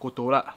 kotor lah.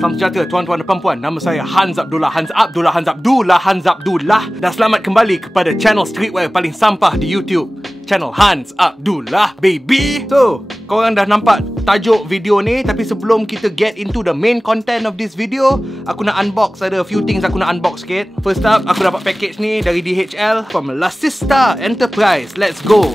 Salam sejahtera tuan-tuan dan puan-puan. Nama saya Hans Abdullah. Hans Abdullah Hans Abdullah Hans Abdullah. Dan selamat kembali kepada channel streetwear paling sampah di YouTube. Channel Hans Abdullah baby. So, korang dah nampak tajuk video ni Tapi sebelum kita get into the main content of this video Aku nak unbox, ada few things aku nak unbox sikit. First up, aku dapat package ni dari DHL From Lasista Enterprise. Let's go.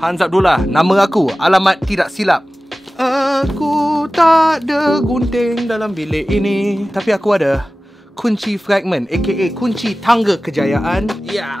Hans Abdullah, nama aku, alamat tidak silap. Aku tak ada gunting dalam bilik ini Tapi aku ada kunci fragment aka kunci tangga kejayaan. Ya. Yeah.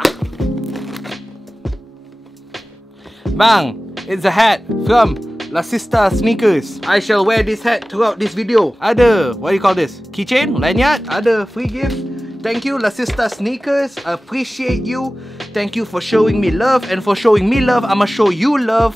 Bang, it's a hat from La Sista Sneakers. I shall wear this hat throughout this video. Ada, what do you call this? Keychain? Lanyard? Ada free gift? Thank you La Sista Sneakers. Appreciate you. Thank you for showing me love And for showing me love I'ma show you love.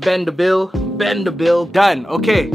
Bend the bill Bend the bill. Done Okay.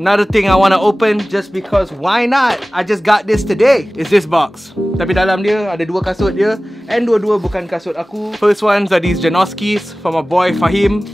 Another thing I want to open Just because Why not? I just got this today. Is this box. Tapi dalam dia Ada dua kasut dia. And dua-dua bukan kasut aku. First ones are these Janoskis For my boy Fahim.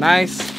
Nice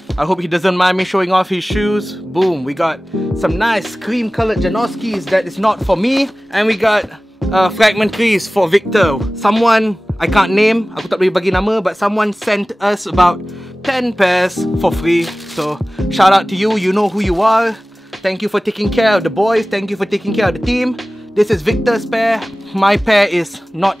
I hope he doesn't mind me showing off his shoes. Boom We got some nice cream colored Janoskis That is not for me. And we got uh, fragment crease for Victor. Someone I can't name Aku tak boleh bagi nama But someone sent us about 10 pairs for free. So shout out to you. You know who you are. Thank you for taking care of the boys. Thank you for taking care of the team. This is Victor's pair. My pair is not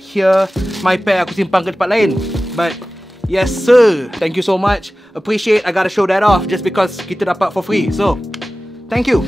here. My pair aku simpan ke tempat lain. But Yes sir Thank you so much Appreciate I gotta show that off Just because kita dapat for free So Thank you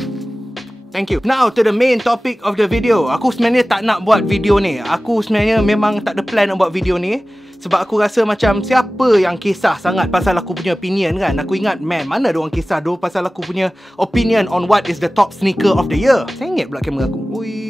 Thank you. Now to the main topic of the video. Aku sebenarnya tak nak buat video ni. Aku sebenarnya memang tak ada plan nak buat video ni. Sebab aku rasa macam siapa yang kisah sangat pasal aku punya opinion kan. Aku ingat man, mana ada orang kisah doh pasal aku punya opinion on what is the top sneaker of the year. Sengit pula kamera aku. Ui.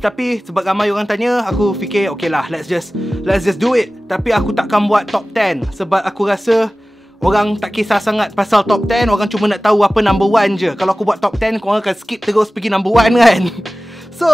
Tapi sebab ramai orang tanya, aku fikir okay lah, let's just let's just do it. Tapi aku takkan buat top 10 sebab aku rasa Orang tak kisah sangat pasal top 10 Orang cuma nak tahu apa number 1 je. Kalau aku buat top 10 Korang akan skip terus pergi number 1 kan? So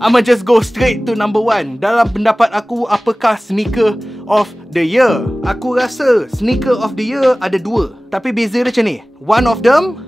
I'ma just go straight to number 1 Dalam pendapat aku Apakah sneaker of the year? Aku rasa Sneaker of the year ada dua. Tapi beza dia macam ni. One of them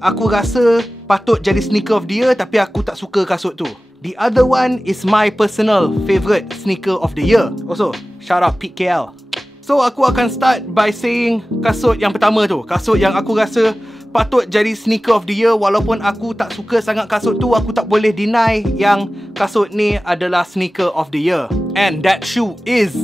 Aku rasa Patut jadi sneaker of the year Tapi aku tak suka kasut tu. The other one is my personal favourite sneaker of the year. Also, shout out Pete KL So aku akan start by saying kasut yang pertama tu. Kasut yang aku rasa patut jadi sneaker of the year. Walaupun aku tak suka sangat kasut tu Aku tak boleh deny yang kasut ni adalah sneaker of the year. And that shoe is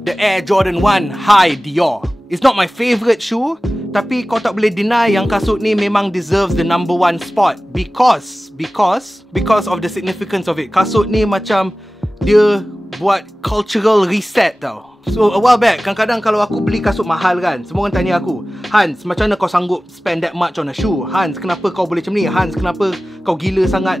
the Air Jordan 1 High Dior. It's not my favourite shoe Tapi kau tak boleh deny yang kasut ni memang deserves the number one spot. Because, because, because of the significance of it. Kasut ni macam dia buat cultural reset tau. So a while back Kadang-kadang kalau aku beli kasut mahal kan Semua orang tanya aku Hans macam mana kau sanggup Spend that much on a shoe? Hans kenapa kau boleh macam ni? Hans kenapa kau gila sangat?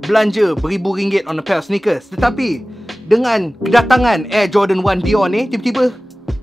Belanja beribu ringgit on a pair of sneakers. Tetapi Dengan kedatangan Air Jordan 1 Dior ni Tiba-tiba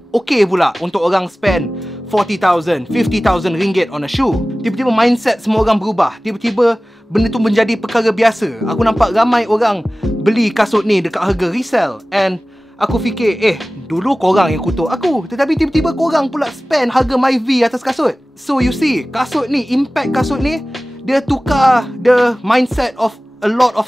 Okay pula Untuk orang spend 40,000 50,000 ringgit on a shoe. Tiba-tiba mindset semua orang berubah. Tiba-tiba Benda tu menjadi perkara biasa. Aku nampak ramai orang Beli kasut ni dekat harga resell And Aku fikir Eh Dulu korang yang kutuk aku. Tetapi tiba-tiba korang pula spend Harga my V atas kasut. So you see Kasut ni Impact kasut ni Dia tukar The mindset of A lot of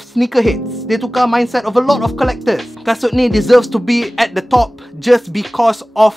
sneakerheads. Dia tukar mindset of a lot of collectors. Kasut ni deserves to be at the top Just because of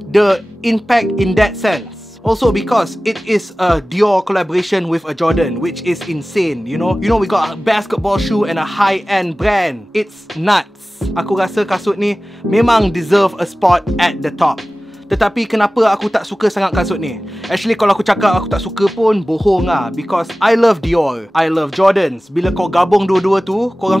The impact in that sense. Also because it is a Dior collaboration with a Jordan Which is insane, you know? You know we got a basketball shoe and a high-end brand. It's nuts. Aku rasa kasut ni memang deserve a spot at the top tetapi kenapa aku tak suka sangat kasut ni? Actually kalau aku cakap aku tak suka pun bohong lah. Because I love Dior. I love Jordans. Bila kau gabung dua-dua tu Korang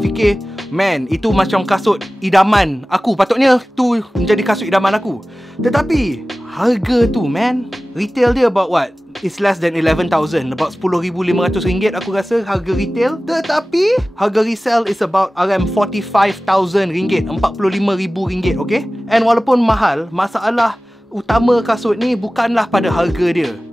fikir Man itu macam kasut idaman aku. Patutnya tu menjadi kasut idaman aku. Tetapi Harga tu man Retail dia about what? It's less than 11,000 About RM10,500 aku rasa harga retail. Tetapi Harga resell is about RM45,000 RM45,000 okay? And walaupun mahal Masalah utama kasut ni bukanlah pada harga dia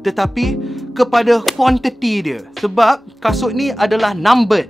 Tetapi kepada quantity dia. Sebab kasut ni adalah numbered.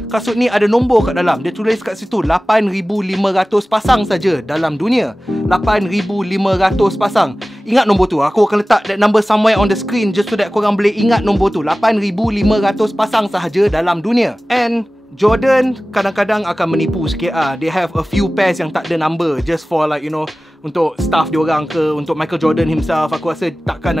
Kasut ni ada nombor kat dalam. Dia tulis kat situ 8,500 pasang saja dalam dunia. 8,500 pasang. Ingat nombor tu. Aku akan letak that number somewhere on the screen Just so that korang boleh ingat nombor tu. 8,500 pasang sahaja dalam dunia. And Jordan kadang-kadang akan menipu sikit ah. They have a few pairs yang tak ada number just for like you know untuk staff dia orang ke untuk Michael Jordan himself aku rasa takkan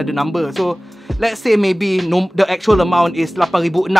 ada number. So let's say maybe no, the actual amount is 8600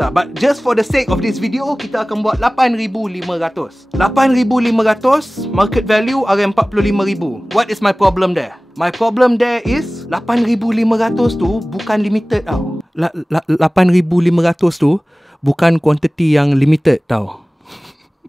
lah. But just for the sake of this video kita akan buat 8500. 8500 market value RM45000. What is my problem there? My problem there is 8500 tu bukan limited tau. 8500 tu bukan quantity yang limited tau.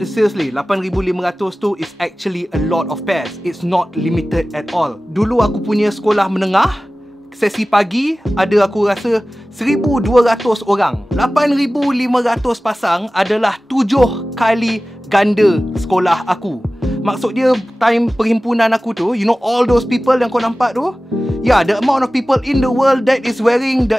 Seriously, 8,500 tu is actually a lot of pairs. It's not limited at all. Dulu aku punya sekolah menengah, sesi pagi ada aku rasa 1,200 orang. 8,500 pasang adalah 7 kali ganda sekolah aku. Maksud dia time perhimpunan aku tu, you know all those people yang kau nampak tu, Yeah, the amount of people in the world that is wearing the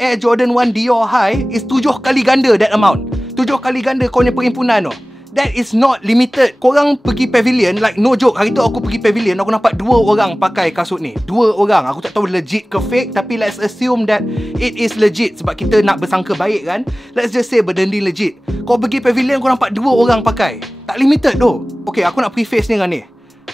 Air Jordan 1 Dior High is tujuh kali ganda that amount. Tujuh kali ganda kau punya perhimpunan tu. That is not limited. Korang pergi pavilion, like no joke, hari tu aku pergi pavilion, aku nampak dua orang pakai kasut ni. Dua orang. Aku tak tahu legit ke fake, tapi let's assume that it is legit. Sebab kita nak bersangka baik kan. Let's just say benda ni legit. Kau pergi pavilion, kau nampak dua orang pakai. Tak limited tu. Okay, aku nak preface ni dengan ni.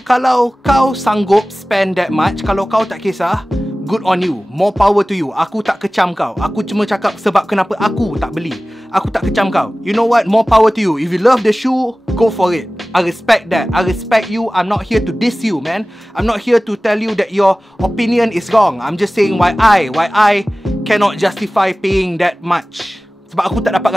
Kalau kau sanggup spend that much, kalau kau tak kisah, good on you More power to you. Aku tak kecam kau. Aku cuma cakap sebab kenapa aku tak beli. Aku tak kecam kau. You know what? More power to you. If you love the shoe Go for it. I respect that. I respect you. I'm not here to diss you man. I'm not here to tell you that your opinion is wrong. I'm just saying why I Why I cannot justify paying that much. Sebab aku tak dapat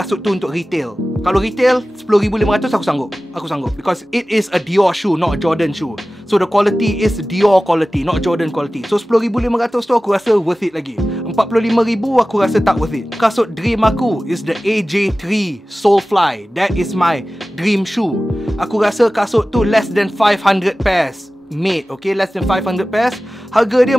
kasut tu untuk retail kalau retail 10,500 aku sanggup. Aku sanggup. Because it is a Dior shoe Not a Jordan shoe. So the quality is Dior quality Not Jordan quality. So 10,500 tu aku rasa worth it lagi. 45,000 aku rasa tak worth it. Kasut dream aku Is the AJ3 Soulfly. That is my dream shoe. Aku rasa kasut tu less than 500 pairs. Made okay? Less than 500 pairs. Harga dia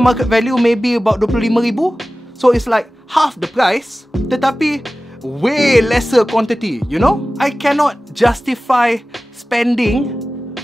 market value maybe about 25,000 So it's like half the price. Tetapi way lesser quantity, you know? I cannot justify spending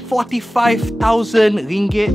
45,000 ringgit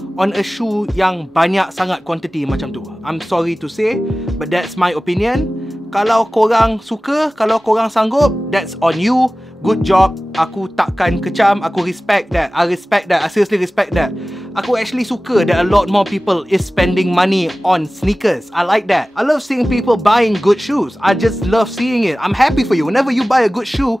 on a shoe yang banyak sangat quantity macam tu. I'm sorry to say, but that's my opinion. Kalau korang suka, kalau korang sanggup, that's on you good job aku takkan kecam aku respect that i respect that i seriously respect that aku actually suka that a lot more people is spending money on sneakers. I like that. I love seeing people buying good shoes. I just love seeing it. I'm happy for you. Whenever you buy a good shoe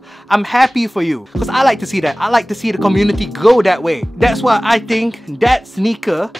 i'm happy for you. Because i like to see that. I like to see the community grow that way. That's why i think that sneaker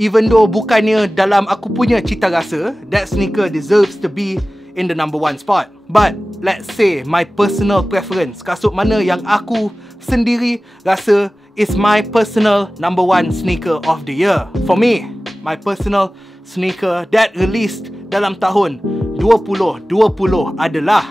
even though bukannya dalam aku punya cita rasa that sneaker deserves to be in the number one spot. But let's say my personal preference kasut mana yang aku sendiri rasa is my personal number one sneaker of the year. For me my personal sneaker that released dalam tahun 2020 adalah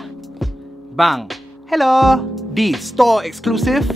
bang. Hello. The store exclusive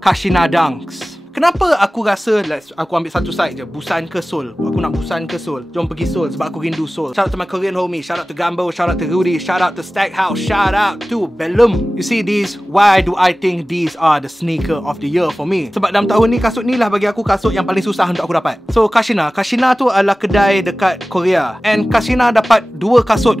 Kashina Dunks Kenapa aku rasa like, Aku ambil satu side je Busan ke Seoul? Aku nak Busan ke Seoul? Jom pergi Seoul Sebab aku rindu Seoul. Shout out to my Korean homie Shout out to Gambo Shout out to Rudy Shout out to Stackhouse Shout out to Bellum. You see these Why do I think these are the sneaker of the year for me? Sebab dalam tahun ni Kasut ni lah bagi aku Kasut yang paling susah untuk aku dapat. So Kashina. Kashina tu adalah kedai dekat Korea. And Kashina dapat dua kasut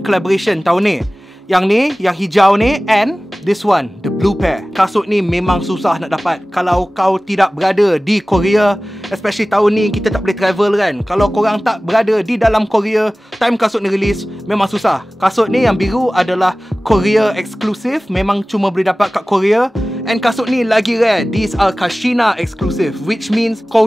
collaboration tahun ni. Yang ni Yang hijau ni And This one, the blue pair. Kasut ni memang susah nak dapat. Kalau kau tidak berada di Korea, especially tahun ni kita tak boleh travel kan. Kalau korang tak berada di dalam Korea, time kasut ni release, memang susah. Kasut ni yang biru adalah Korea exclusive. Memang cuma boleh dapat kat Korea. And kasut ni lagi rare. These are Kashina exclusive Which means Kau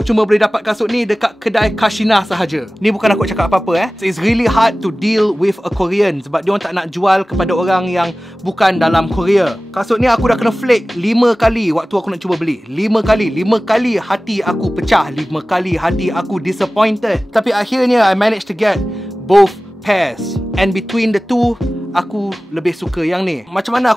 cuma boleh dapat kasut ni Dekat kedai Kashina sahaja. Ni bukan aku cakap apa-apa eh. So, It's really hard to deal with a Korean Sebab dia tak nak jual kepada orang yang Bukan dalam Korea. Kasut ni aku dah kena flake 5 kali Waktu aku nak cuba beli. 5 kali. 5 kali hati aku pecah. 5 kali hati aku disappointed. Tapi akhirnya I managed to get Both pairs. And between the two aku lebih suka yang ni Macam mana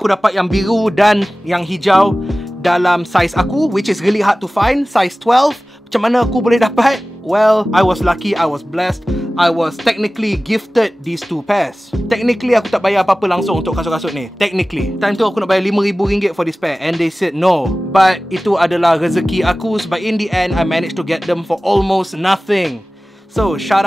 aku dapat yang biru dan yang hijau Dalam size aku Which is really hard to find Size 12 Macam mana aku boleh dapat Well, I was lucky, I was blessed. I was technically gifted these two pairs. Technically aku tak bayar apa-apa langsung untuk kasut-kasut ni. Technically. Time tu aku nak bayar RM5,000 for this pair and they said no. But itu adalah rezeki aku sebab in the end I managed to get them for almost nothing. So, shout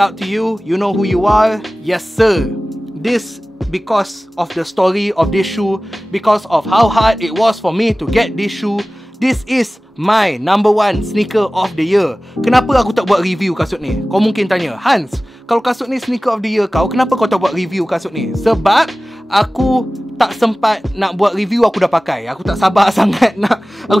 out to you. You know who you are. Yes, sir. This because of the story of this shoe, because of how hard it was for me to get this shoe. This is my number one sneaker of the year. Kenapa aku tak buat review kasut ni? Kau mungkin tanya, Hans, kalau kasut ni sneaker of the year kau, kenapa kau tak buat review kasut ni? Sebab aku tak sempat nak buat review aku dah pakai. Aku tak sabar sangat nak aku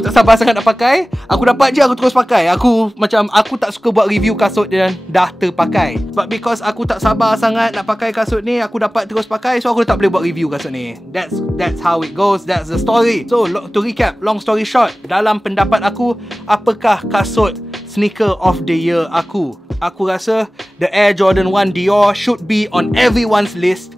tak sabar sangat nak pakai. Aku dapat je aku terus pakai. Aku macam aku tak suka buat review kasut dan dah terpakai. But because aku tak sabar sangat nak pakai kasut ni, aku dapat terus pakai so aku tak boleh buat review kasut ni. That's that's how it goes. That's the story. So to recap, long story short, dalam pendapat aku, apakah kasut sneaker of the year aku? Aku rasa the Air Jordan 1 Dior should be on everyone's list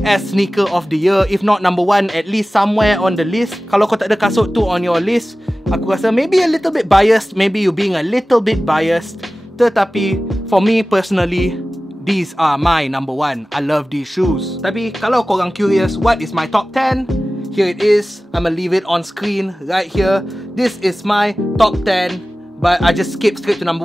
as sneaker of the year if not number one at least somewhere on the list. Kalau kau tak ada kasut tu on your list aku rasa maybe a little bit biased maybe you being a little bit biased. Tetapi for me personally these are my number one. I love these shoes. Tapi kalau korang curious what is my top 10 here it is. I'm gonna leave it on screen right here. This is my top 10 but I just skip straight to number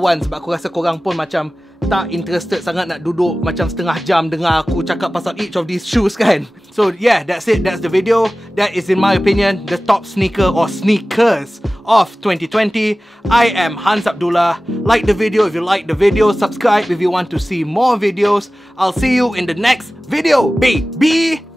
one sebab aku rasa korang pun macam tak interested sangat nak duduk macam setengah jam dengar aku cakap pasal each of these shoes kan. So yeah, that's it. That's the video. That is in my opinion the top sneaker or sneakers of 2020. I am Hans Abdullah. Like the video if you like the video. Subscribe if you want to see more videos. I'll see you in the next video, baby.